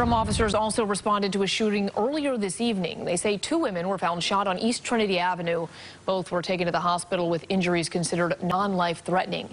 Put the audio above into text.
Durham officers also responded to a shooting earlier this evening. They say two women were found shot on East Trinity Avenue. Both were taken to the hospital with injuries considered non-life threatening.